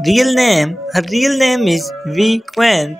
Real name Her real name is Vy Qwaint.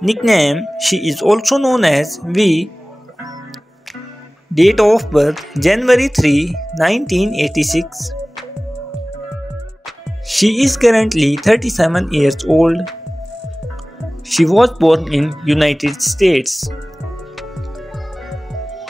Nickname She is also known as V. Date of birth January 3, 1986. She is currently 37 years old. She was born in United States.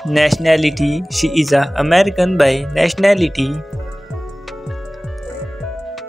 Nationality She is a American by nationality.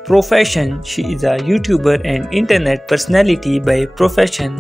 Profession She is a YouTuber and internet personality by profession.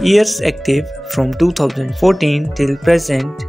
Years active from 2014 till present.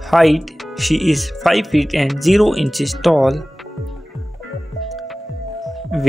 Height She is 5 feet and 0 inches tall.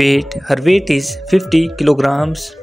Weight Her weight is 50 kilograms.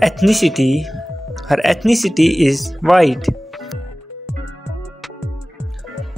Ethnicity Her ethnicity is white.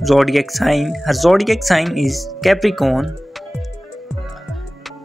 Zodiac sign Her zodiac sign is Capricorn.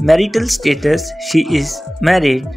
Marital status She is married.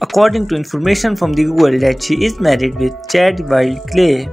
According to information from the Google that she is married with Chad Wild Clay.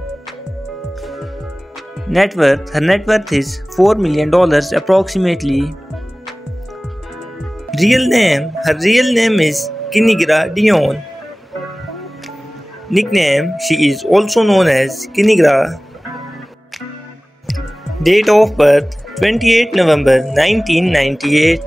Net worth Her net worth is $4 million approximately. Real name Her real name is Kinigra Deon. Nickname She is also known as Kinigra. Date of birth 28 November 1998.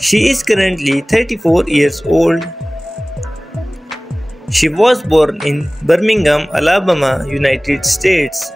She is currently 34 years old. She was born in Birmingham, Alabama, United States.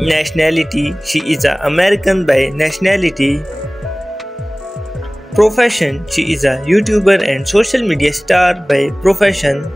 Nationality She is an American by nationality. Profession She is a YouTuber and social media star by profession.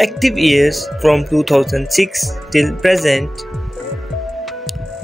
Active years from 2006 till present.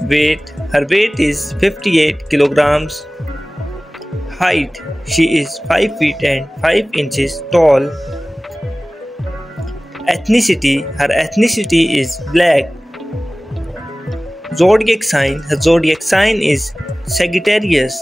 Weight Her weight is 58 kilograms. Height She is 5 feet and 5 inches tall. Ethnicity Her ethnicity is black. Zodiac sign Her zodiac sign is Sagittarius.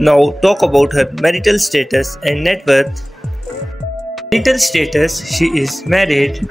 Now talk about her marital status and net worth. Marital status She is married.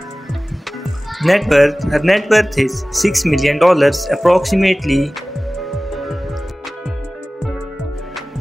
Net worth Her net worth is $6 million approximately.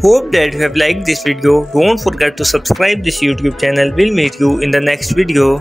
Hope that you have liked this video. Don't forget to subscribe this YouTube channel. We'll meet you in the next video.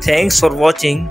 Thanks for watching.